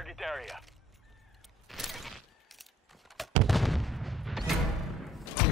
target area.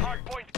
Hard point.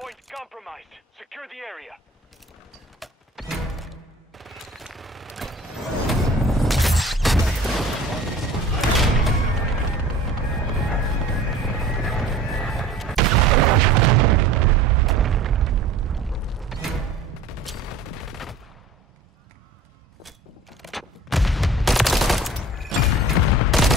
Hardpoint compromised. Secure the area.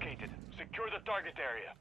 located. Secure the target area.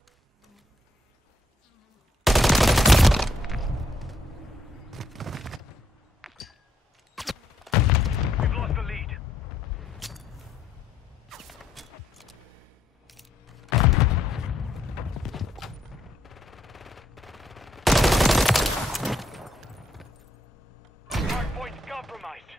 Compromised.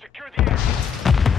Secure the exit.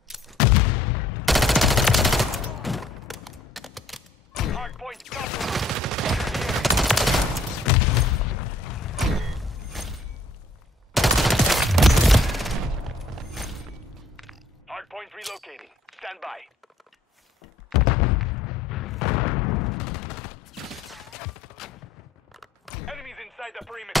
Occupied the perimeter.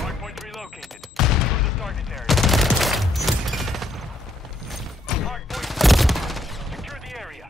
Hardpoint relocated. Secure the target area. Hardpoint. Secure the area.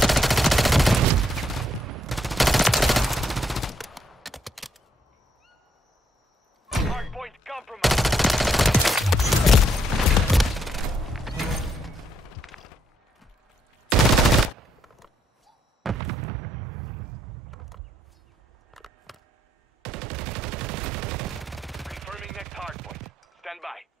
Stand by.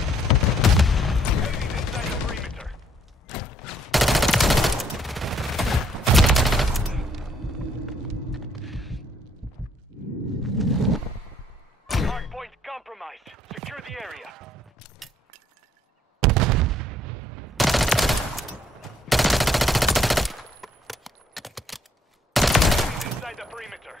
perimeter.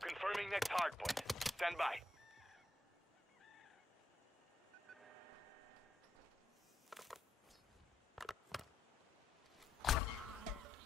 Confirming next hardpoint. Stand by.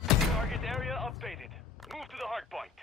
Target area updated. Move to the hardpoint.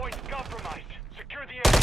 Checkpoint compromised. Secure the area.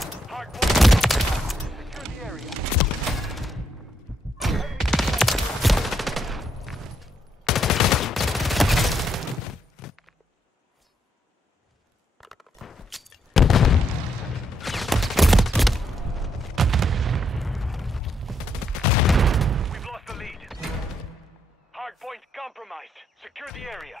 The area.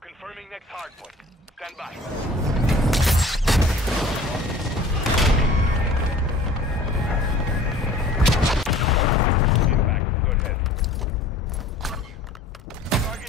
Confirming next hardpoint. Stand by.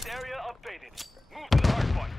Area updated. Move to the hardpoint.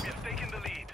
We have taken the lead.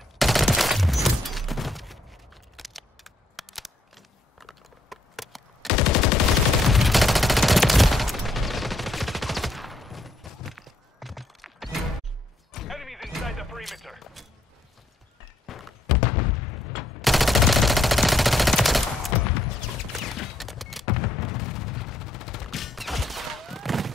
Enemies inside the perimeter.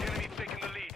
Enemy's taking the lead.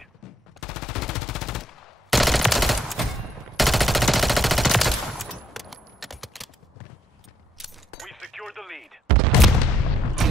We secured the lead.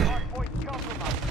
Hardpoint compromised.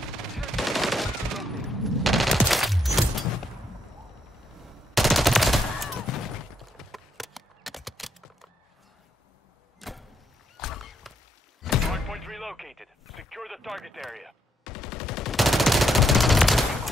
Relocated. Secure the target area.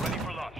Ready for launch.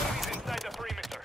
Enemies inside the perimeter.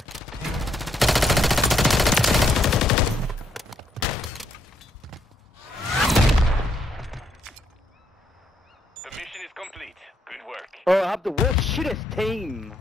The mission is complete. Good work. Oh, I have the worst shittest team.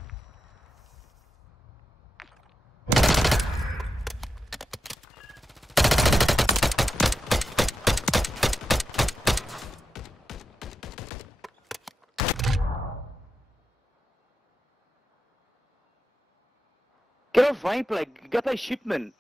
Viper, like, get a shipment.